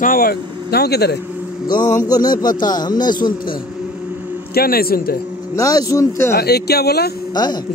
कहाँ गाँव किधर है? गाँव हमको नहीं पता हम नहीं सुनते। हैं क्या नहीं सुनते? नहीं सुनते। आ, एक क्या बोला?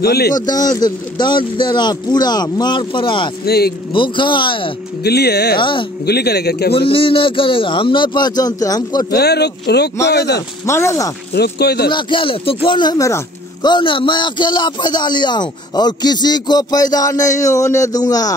गोली? दर्द दर्द दे रहा पूरा मार पड़ा नहीं भूखा है। गुली है? हाँ? गुली करेगा क्या? गुल्ली नहीं करेगा हम नहीं पहचानते हमको रोक रोक मारेगा इधर। मारेगा? रोक को इधर। तुम अकेले तो कौन है मेरा? कौन है? मैं अकेला पैदा लिया हूँ और किसी को पैदा नहीं होने दूँगा।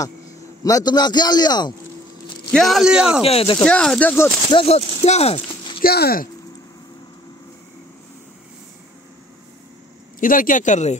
मैं तुम्हें क्या लिया हूँ। क्या लिया क्या- है? देखो। क्या देखो देखो क्या है क्या है? इधर क्या कर रहे?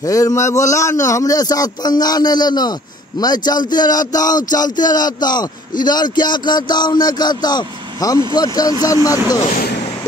फिर मैं बोला ना हमरे साथ पंगा नहीं लेना। मैं चलते रहता हूँ चलते रहता हूँ। इधर क्या करता हूँ नहीं करता हूँ। हमको टेंशन मत दो।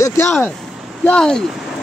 ये क्या है? क्या है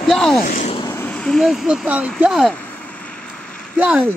क्या है? तुम्हें सोचता हूँ? क्या है? क्या है?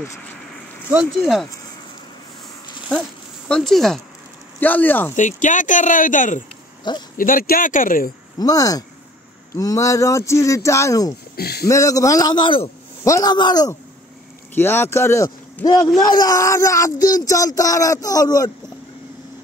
कौन चीज़ है, है? कौन चीज़ है? क्या लिया? तो क्या कर रहे हो इधर? इधर क्या कर रहे हो? मैं मैं रांची रिटायर हूँ। मेरे को भला मारो भला मारो। क्या करे देख नहीं रहा रात दिन चलता रहता हूँ रोड पर।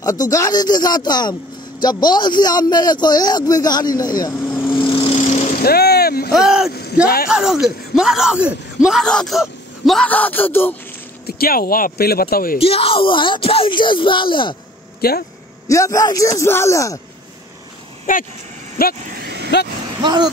और तू गाड़ी दिखाता हम जब बोल दिया मेरे को एक भी गाड़ी नहीं है। ए, ए, क्या करोगे? मारोगे? मारो तो मारो तो तुम? तो क्या हुआ? पहले बताओ ये। क्या हुआ? है है। क्या? ये पेंटिस वाल रोक रोक मारो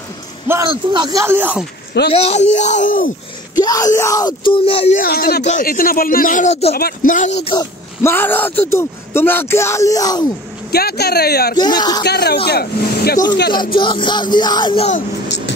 मारो तुम क्या लिया हूँ? क्या लिया हूँ? क्या लिया हूँ तूने ये इतना- हरकत- इतना बोलना मारो तो मारो तो मारो तो तुम तुमरा क्या लिया हूँ? क्या कर रहे हो यार? तुम्हें कुछ कर रहे हो क्या? क्या कुछ कर तुमको रहे हो? जो कर दिया है ना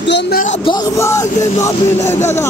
तो मेरा भगवान भी माफ़ी नहीं देगा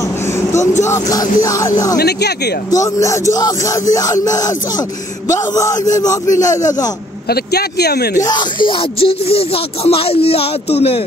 तुम जो कर दिया ना। मैंने क्या किया? तुमने जो कर दिया मेरे साथ भगवान भी माफ़ी नहीं देगा तो क्या किया मैंने? क्या किया? ज़िंदगी का कमाई लिया है तूने।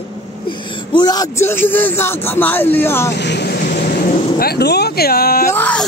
पूरा ज़िंदगी का कमाई लिया है। रोक यार।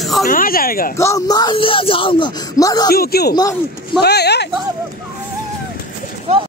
कहाँ जाएगा? को मार लिया जाऊँगा। मारो। क्यों, क्यों? मार मार। ए, ए, मारो।